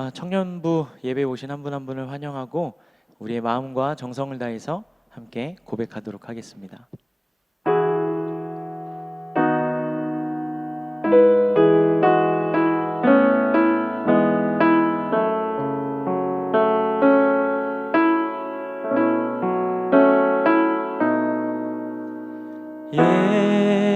아, 청년부 예배 오신 한 분 한 분을 환영하고 우리의 마음과 정성을 다해서 함께 고백하도록 하겠습니다.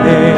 넘쳐나네.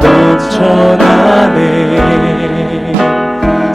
넘쳐나네.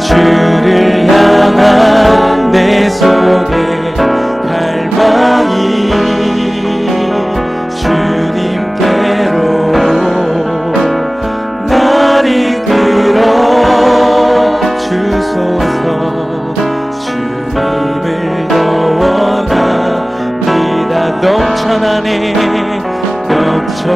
주를 향한 내 속에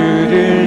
주를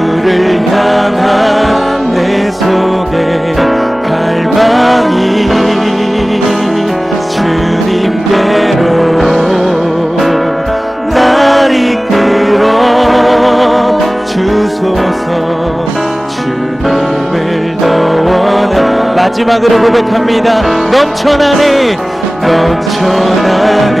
마지막으로 고백합니다. 넘쳐나네. 넘쳐나네.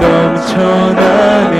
넘쳐나네.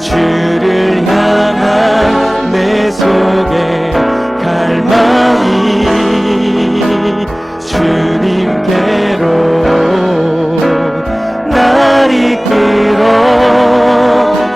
주를 향한 내 속에 갈망이 주님께로 날 이끌어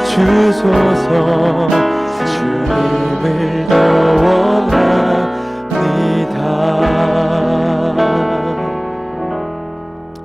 주소서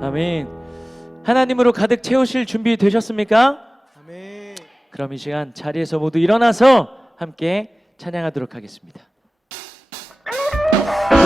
아멘 하나님으로 가득 채우실 준비 되셨습니까? 아멘. 그럼 이 시간 자리에서 모두 일어나서 함께 찬양하도록 하겠습니다.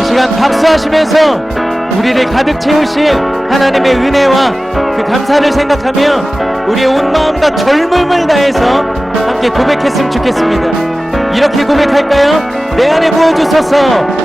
이 시간 박수하시면서 우리를 가득 채우실 하나님의 은혜와 그 감사를 생각하며 우리의 온 마음과 젊음을 다해서 함께 고백했으면 좋겠습니다. 이렇게 고백할까요? 내 안에 부어주소서.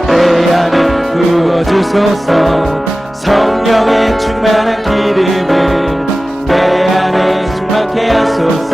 내 안에 부어 부어주소서. 성령의 충만한 기름을 내 안에 충만케 하소서.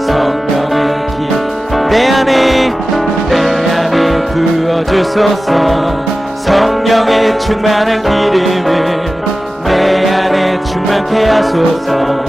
성령의 기내 안에 내 안에 부어주소서. 성령의 충만한 기름을 내 안에 충만케 하소서.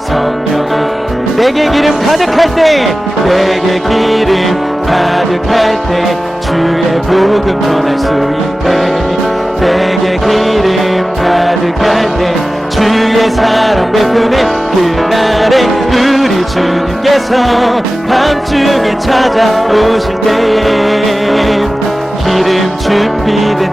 성령의 내게 기름 가득할 때 내게 기름 가득할 때 주의 복음 전할 수 있네. 내게 기름 가득할 때 주의 사랑 베푸네. 그날에 우리 주님께서 밤중에 찾아오실 때에 기름 준비된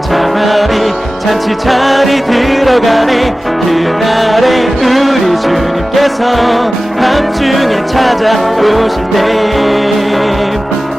차마리 잔치 자리 들어가네. 그날에 우리 주님께서 밤중에 찾아오실 때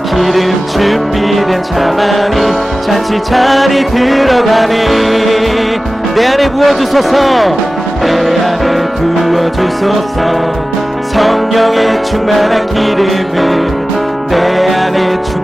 기름 준비된 차마리 잔치 자리 들어가네. 내 안에 부어주소서. 내 안에 부어주소서. 성령의 충만한 기름을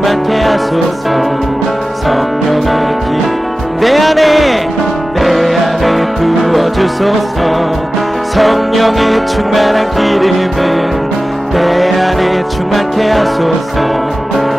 충만케 하소서 성령의 기내 안에 내 안에 부어주소서. 성령의 충만한 기름을 내 안에 충만케 하소서.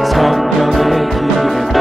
성령의 기름을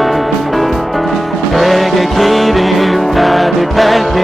내게 기름 가득할 때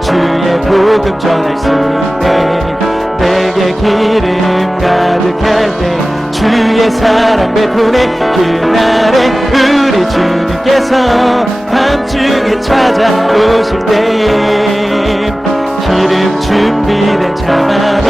주의 복음 전할 수 있네. 내게 기름 가득할 때 주의 사랑 베푸네. 그날에 우리 주님께서 밤중에 찾아오실 때 기름 준비된 차마리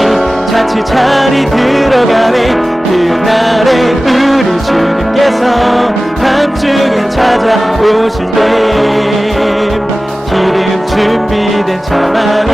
잔치 자리 들어가네. 그날에 우리 주님께서 밤중에 찾아오실 때 기름 준비된 차마리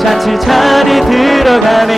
잔치 자리 들어가네.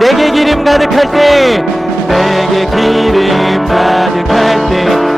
내게 기름 가득할 때 내게 기름 가득할 때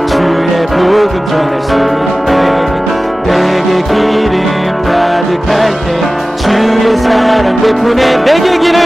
주의 복음 전할 수 있네. 내게 기름 가득할 때 주의 사랑 베푸네. 내게 기름.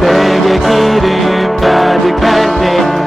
내게 기름 가득할 때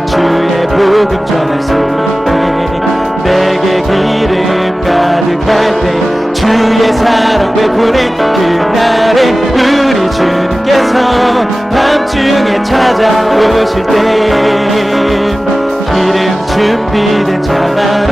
주의 복음 전할 수 있네. 내게 기름 가득할 때 주의 사랑 베푸네 그날에 우리 주님께서 밤중에 찾아오실 때 기름 준비된 차마리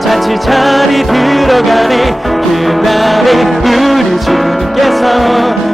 잔치 자리 들어가네. 그날에 우리 주님께서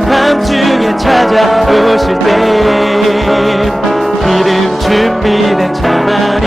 밤중에 찾아오실 때 기름 준비된 차마리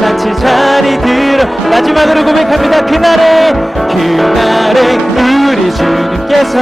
잔치 자리 들어 마지막으로 고백합니다. 그날에 그날에 우리 주님께서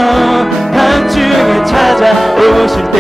밤중에 찾아오실 때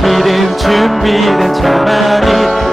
기름 준비된 차마리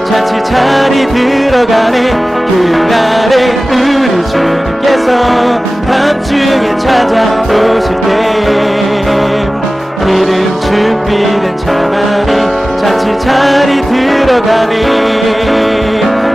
잔치 자리 들어가네. 그날에 우리 주님께서 밤중에 찾아오실 때 기름 준비된 차마리 잔치 자리 들어가네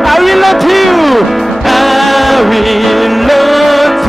I will love you I will love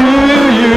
you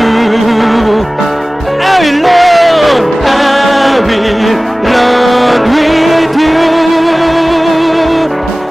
I will run, I will run with you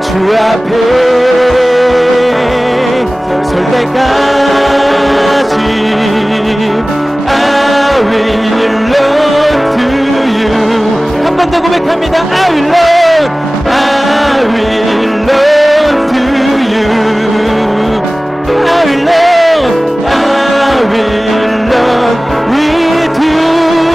주 앞에 설 때까지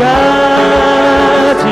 설 때까지.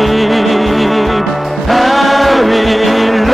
I will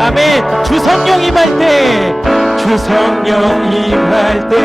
아멘. 주 성령 임할 때주 성령 임할 때.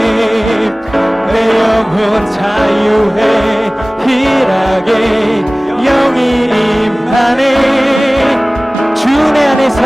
내 영혼 자유해. 희락에 영이 임하네. 안에서 주내 안에서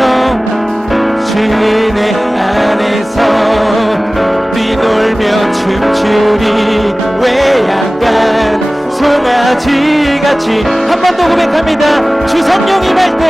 뛰놀며 춤추리. 외양간 송아지 같이. 한 번 더 고백합니다. 주 성령 임할 때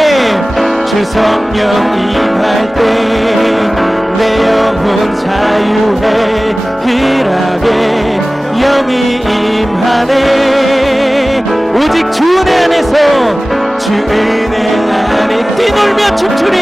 주 성령 임할 때 내 영혼 자유해 희락에 영이 임하네. 오직 주내 안에서 주주 은혜 안에 뛰놀며 춤추리.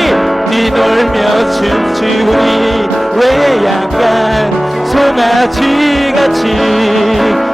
뛰놀며 춤추리. 왜 약간 송아지같이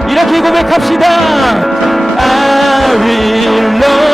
이렇게 고백합시다. I will run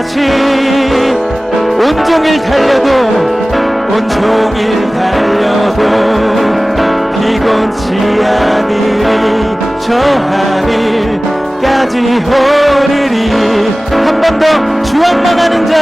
같이 온종일 달려도 온종일 달려도 피곤치 않으리 저 하늘까지 오르리. 한 번 더 주악망하는 자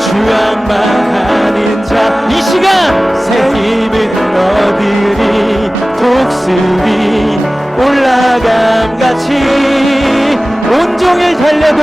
주악망하는 자. 이 시간 새 힘을 얻으리. 독수리 올라감 같이 온종일 달려도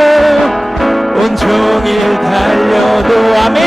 온종일 달려도 아멘.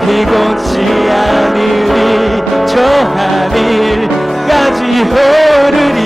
피곤치 않으리 저 하늘까지 오르리.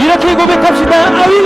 이렇게 고백합시다. will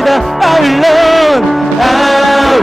합니다 I will run I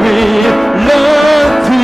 will run to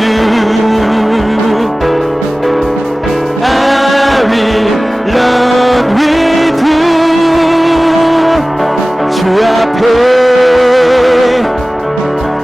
you I will run with you 주 앞에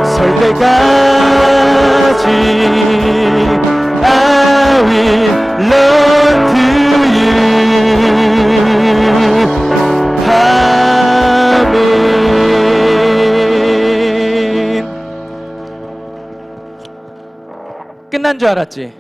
설 때까지 끝난 줄 알았지?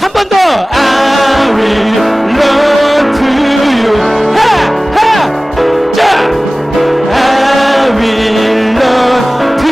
한 번 더! I will run to you 하! 하! 자! I will run to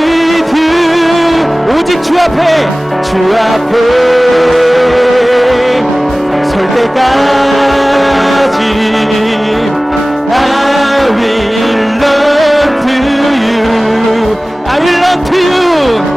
you 오직 주 앞에 주 앞에 설 때까지 I will run to you I will run to you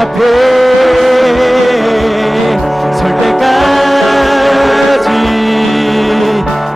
앞에 설 때까지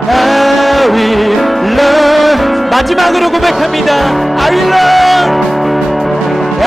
I will run 마지막으로 고백합니다 I will run I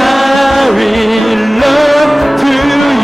will run to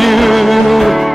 you.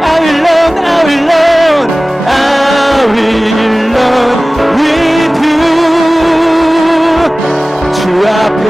I will run, I will run, I will run with you. 주 앞에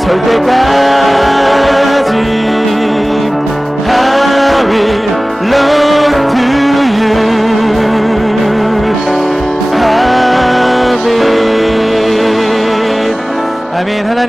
설 때까지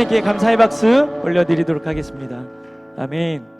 하나님께 감사의 박수 올려드리도록 하겠습니다. 아멘.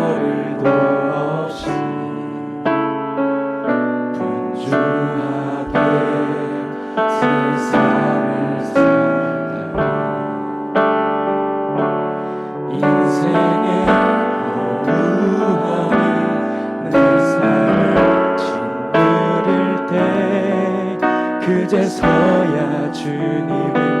주님을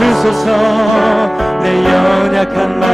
주소서 내 연약한 말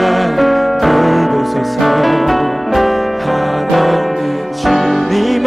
돌보소서. 한없는 주님의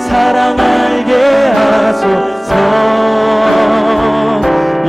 사랑 알게 하소서.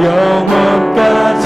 영원까지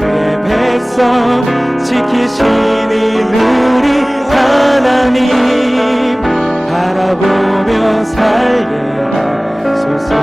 그의 백성 지키시는 우리 하나님 바라보며 살게 하소서.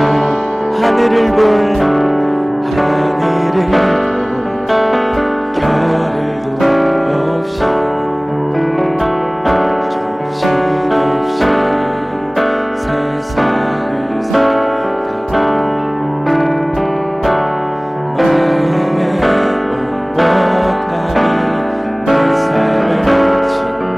하늘을 볼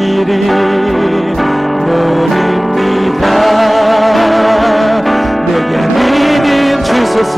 길을 모릅니다. 내게 믿음 주소서.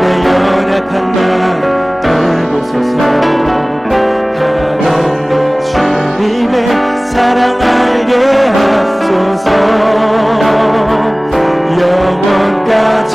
내 연약한 날 돌보소서. 한없는 주님의 사랑 알게 하소서. 영원까지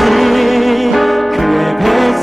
그의 백성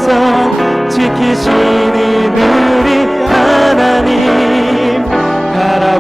지키시는 우리 하나님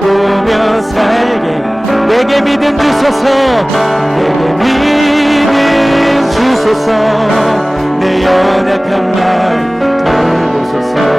보며 살게. 내게 믿음 주소서. 내게 믿음 주소서. 내 연약한 말 돌보소서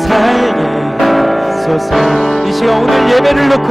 살게 하소서. 이 시간 오늘 예배를 놓고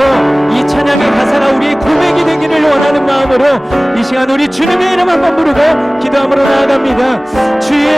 이 찬양의 가사가 우리의 고백이 되기를 원하는 마음으로 이 시간 우리 주님의 이름 한번 부르고 기도함으로 나아갑니다. 주여!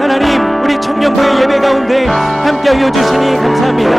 하나님 우리 청년부의 예배 가운데 함께 하여 주시니 감사합니다.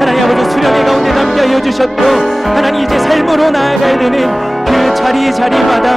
하나님 아버지 수련회 가운데 함께 하여 주셨고 하나님 이제 삶으로 나아가야 되는 그 자리 자리마다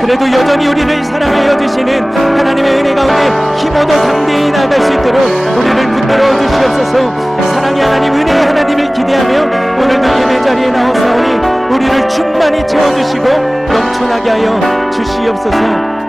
그래도 여전히 우리를 사랑하여 주시는 하나님의 은혜 가운데 힘어도 담대히 나아갈 수 있도록 우리를 붙들어 주시옵소서. 사랑의 하나님 은혜의 하나님을 기대하며 오늘도 예배 자리에 나오사오니 우리를 충만히 채워주시고 넘쳐나게 하여 주시옵소서